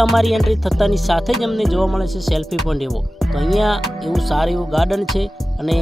અમારી એન્ટ્રી થતાની સાથે જ અમને જોવા મળે છે સેલ્ફી પોઈન્ટ એવો. તો અહીંયા એવું સારું એવું ગાર્ડન છે અને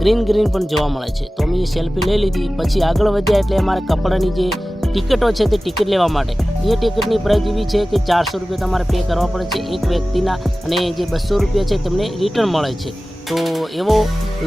ગ્રીન ગ્રીન પણ જોવા મળે છે. તો અમે સેલ્ફી લઈ લીધી. પછી આગળ વધ્યા એટલે અમારે કપડાની જે ટિકિટો છે તે ટિકિટ લેવા માટે. એ ટિકિટની પ્રાઇસ એવી છે કે ચારસો રૂપિયા તમારે પે કરવા પડે છે એક વ્યક્તિના અને જે બસો રૂપિયા છે તમને રિટર્ન મળે છે. તો એવો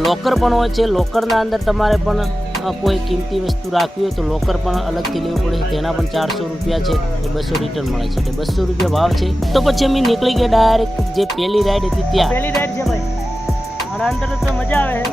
લોકર પણ હોય છે. લોકરના અંદર તમારે પણ કોઈ કિંમતી વસ્તુ રાખવી હોય તો લોકર પણ અલગથી લેવું પડે છે. તેના પણ ચારસો રૂપિયા છે એ બસો રિટર્ન મળે છે. એટલે બસો રૂપિયા ભાવ છે. તો પછી અમે નીકળી ગયા ડાયરેક્ટ જે પહેલી રાઈડ હતી ત્યાં. પહેલી રાઈડ છે ભાઈ. આના અંદર તો મજા આવે છે.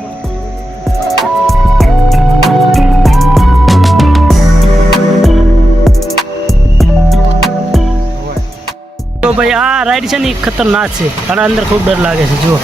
તો ભાઈ આ રાઈડ છે ને એ ખતરનાક છે. આના અંદર ખૂબ ડર લાગે છે. જુઓ.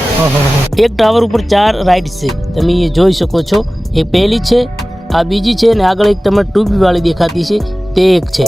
એક ટાવર ઉપર ચાર રાઈડ છે. તમે જોઈ શકો છો. એ પહેલી છે, આ બીજી છે અને આગળ એક તમને ટ્યુબ દેખાતી છે, તે એક છે.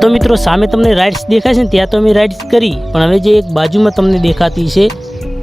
તો મિત્રો, સામે તમને રાઇડ્સ દેખાય છે ને, ત્યાં તો અમે રાઇડ્સ કરી, પણ હવે જે એક બાજુમાં તમને દેખાતી છે,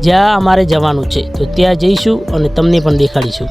જ્યાં અમારે જવાનું છે, તો ત્યાં જઈશું અને તમને પણ દેખાડીશું.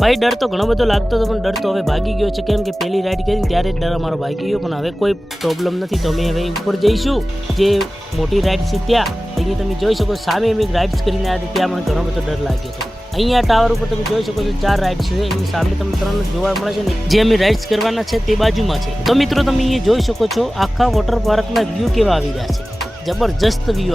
ભાઈ, ડર તો ઘણો બધો લાગતો હતો, પણ ડર તો હવે ભાગી ગયો છે. કેમ કે પહેલી રાઈડ કરી ત્યારે ડર અમારો ભાગી ગયો, પણ હવે કોઈ પ્રોબ્લેમ નથી. તો અમે હવે ઉપર જઈશું. જે મોટી રાઈડ છે ત્યાં. અહીંયા તમે જોઈ શકો, સામે અમે રાઇડ્સ કરીને આવ્યા ત્યાં મને ઘણો બધો ડર લાગ્યો હતો. અહીંયા ટાવર ઉપર તમે જોઈ શકો છો, ચાર રાઇડ્સ છે. એની સામે તમને ત્રણ જોવા મળે છે ને. જે અમે રાઇડ્સ કરવાના છે તે બાજુમાં છે. તો મિત્રો, તમે અહીંયા જોઈ શકો છો, આખા વોટર પાર્કના વ્યૂ કેવા આવી રહ્યા છે. જબરજસ્ત વ્યૂ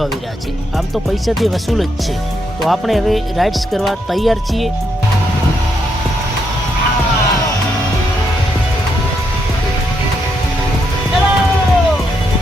આવી રહ્યા છે. આમ તો પૈસાથી વસૂલ જ છે. તો આપણે હવે રાઇડ્સ કરવા તૈયાર છીએ.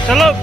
ચલો.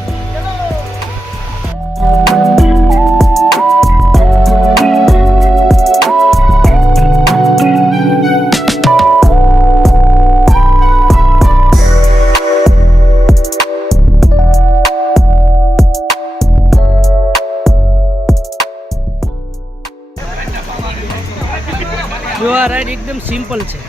જો આ રાઈડ એકદમ સિમ્પલ છે.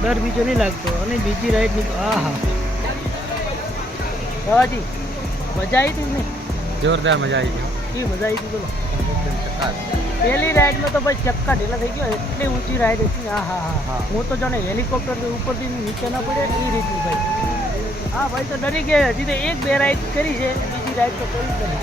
ડર બીજો નહીં લાગતો અને બીજી રાઈડની આ હા બાવાજી મજા આવી હતી ને જોરદાર મજા આવી ગઈ. એ મજા આવી હતી બોલો. પહેલી રાઈડમાં તો ભાઈ ચક્કા ઢીલા થઈ ગયો એટલી ઊંચી રાઈડ હતી. હા હા હા હા. તો જાણે હેલિકોપ્ટર ઉપરથી નીચે ના પડે એ રીતની ભાઈ. હા ભાઈ તો ડરી ગયા. હજી તો એક બે રાઈડ કરી છે બીજી રાઈડ તો કરી જ નથી.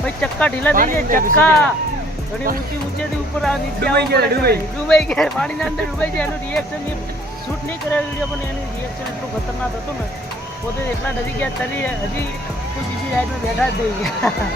ભાઈ ચક્કા ઢીલા થઈ ગયા ચક્કા ઘણી ઊંચી ઊંચેથી ઉપર આ નીચે ડૂબાઈ ગયા, ડૂબાઈ. ડૂબાઈ ગયા પાણીના અંદર ડૂબાઈ જાય એનું રિએક્શન શૂટ નહીં કરેલું પણ એનું રિએક્શન એટલું ખતરનાક હતું ને. પોતે એટલા ડરી ગયા તરી હજી કોઈ બીજી રાઈડમાં બેઠા જ થઈ ગયા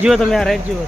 જુઓ તમે આ રાઈડ જુઓ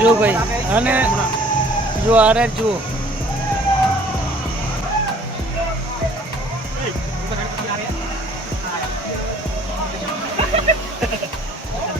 જુઓ ભાઈ. અને જુઓ આ રાઈડ જુઓ.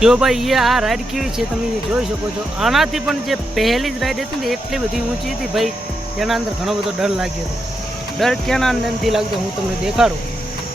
જો ભાઈ, એ આ રાઈડ કેવી છે તમે જોઈ શકો છો. આનાથી પણ જે પહેલી જ રાઈડ હતી ને, એટલી બધી ઊંચી હતી ભાઈ તેના અંદર ઘણો બધો ડર લાગ્યો હતો. ડર ક્યાંના નથી લાગતો હું તમને દેખાડું.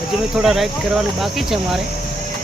હજી મેં થોડા રાઈડ કરવાની બાકી છે મારે.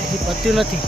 હજી પત્યું નથી.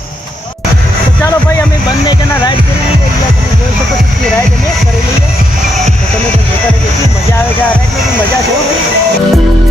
ચાલો ભાઈ, અમે બંને જણા રાઈડ કરી જોઈ શકો છો રાઈડ અમે કરી લઈએ. તો તમે મજા આવે છે આ રાઈડની મજા છે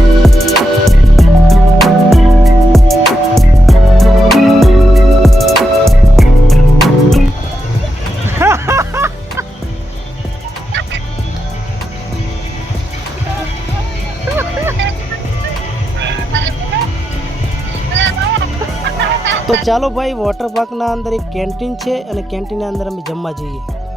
ચાલો ભાઈ વોટર પાર્કના અંદર એક કેન્ટીન છે અને કેન્ટીનના અંદર અમે જમવા જઈએ.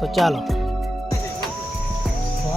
તો ચાલો.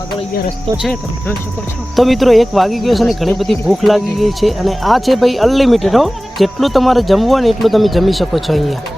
આગળ અહીંયા રસ્તો છે તમે જોઈ શકો છો. તો મિત્રો એક વાગી ગયો છે અને ઘણી બધી ભૂખ લાગી ગઈ છે અને આ છે ભાઈ અનલિમિટેડ હો. જેટલું તમારે જમવું હોય ને એટલું તમે જમી શકો છો અહીંયા.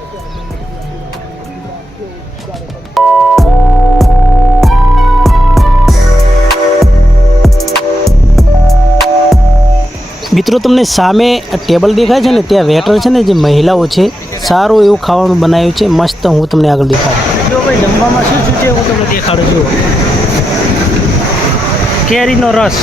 મિત્રો, તમને સામે ટેબલ દેખાય છે ને, ત્યાં વેટર છે ને, જે મહિલાઓ છે, સારું એવું ખાવાનું બનાવ્યું છે. મસ્ત હું તમને આગળ દેખાડું. જો ભાઈ, જમવામાં શું શું છે હું તમને દેખાડું છું. કેરીનો રસ,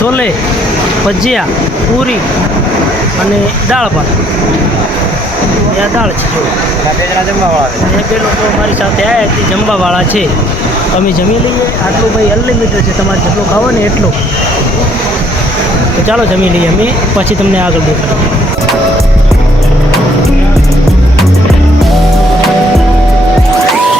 છોલે, ભજીયા, પૂરી અને દાળ ભાત. દાળ છે જો એ બે લોકો અમારી સાથે આવ્યા તે જમવાવાળા છે. અમે જમી લઈએ. આટલું ભાઈ અનલિમિટેડ છે, તમારે જેટલું ખાવો ને એટલું. તો ચાલો જમી લઈએ અમે. પછી તમને આગળ દેખાડીએ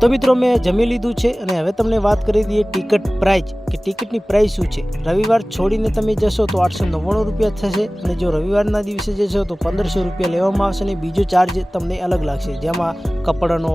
તો મિત્રો મેં જમી લીધું છે અને હવે તમને વાત કરી દઈએ ટિકિટ પ્રાઇઝ કે ટિકિટની પ્રાઇસ શું છે? રવિવાર છોડીને તમે જશો તો આઠસો નવ્વાણું રૂપિયા થશે અને જો રવિવારના દિવસે જશો તો પંદરસો રૂપિયા લેવામાં આવશે અને બીજો ચાર્જ તમને અલગ લાગશે. જેમાં કપડાનો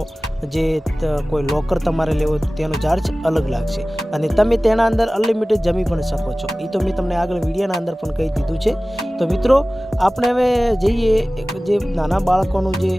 જે કોઈ લોકર તમારે લેવો તેનો ચાર્જ અલગ લાગશે. અને તમે તેના અંદર અનલિમિટેડ જમી પણ શકો છો. એ તો મેં તમને આગળ વિડીયાના અંદર પણ કહી દીધું છે. તો મિત્રો, આપણે હવે જઈએ જે નાના બાળકોનું જે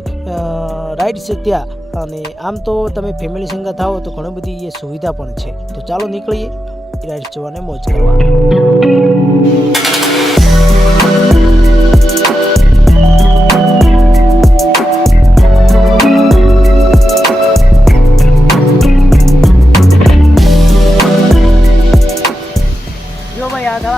રાઈડ છે ત્યાં. અને આમ તો તમે ફેમિલી સંગત આવો તો ઘણી બધી એ સુવિધા પણ છે. તો ચાલો નીકળીએ. રાઈડ જોવાને મોજ કરવા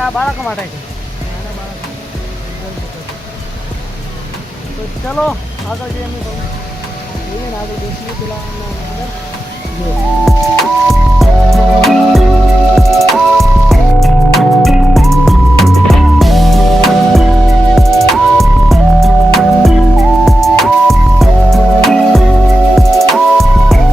આ બાળક માટે તો ચલો આગળ જઈએ આગળ પેલા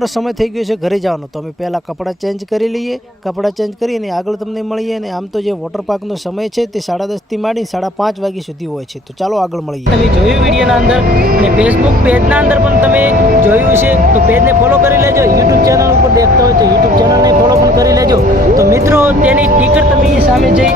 અમારો સમય થઈ ગયો છે, ઘરે જવાનો. તો અમે પહેલાં કપડાં ચેન્જ કરી લઈએ, કપડાં ચેન્જ કરીને આગળ તમને મળીએ અને આમ તો જે વોટર પાર્કનો સમય છે તે સાડા દસથી માંડી સાડા પાંચ વાગ્યા સુધી હોય છે. તો ચાલો આગળ મળીએ. તમે જોયું વિડીયોના અંદર અને ફેસબુક પેજના અંદર પણ તમે જોયું છે, તો પેજને ફોલો કરી લેજો. યુટ્યુબ ચેનલ ઉપર દેખતા હોય તો યુટ્યુબ ચેનલને ફોલો પણ કરી લેજો. તો મિત્રો, તેની ટિકિટ તમે સામે જઈ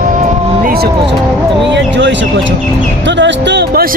લઈ શકો છો. તમે અહીંયા જોઈ શકો છો. તો દોસ્તો, બસ,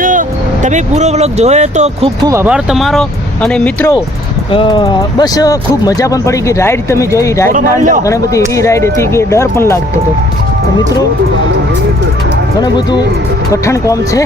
તમે પૂરો વ્લોગ જોયો તો ખૂબ ખૂબ આભાર તમારો. અને મિત્રો બસ ખૂબ મજા પણ પડી ગઈ રાઈડ તમે જોઈ રાઈડના અંદર ઘણી બધી એવી રાઈડ હતી કે ડર પણ લાગતો હતો. તો મિત્રો ઘણું બધું કઠણ કામ છે.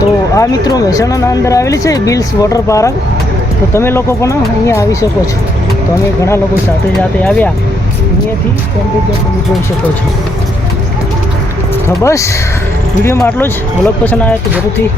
તો આ મિત્રો મહેસાણાના અંદર આવેલી છે બિલ્સ વોટર પાર્ક તો તમે લોકો પણ અહીંયા આવી શકો છો. તો અમે ઘણા લોકો સાથે સાથે આવ્યા. અહીંયાથી ટેમ્પરેચર તમે જોઈ શકો છો. તો બસ વિડીયોમાં આટલો જ. બ્લોગ પસંદ આવે તો જરૂરથી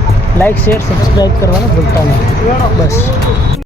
લાઇક શેર સબસ્ક્રાઈબ કરવાનું ભૂલતા નહીં. બસ.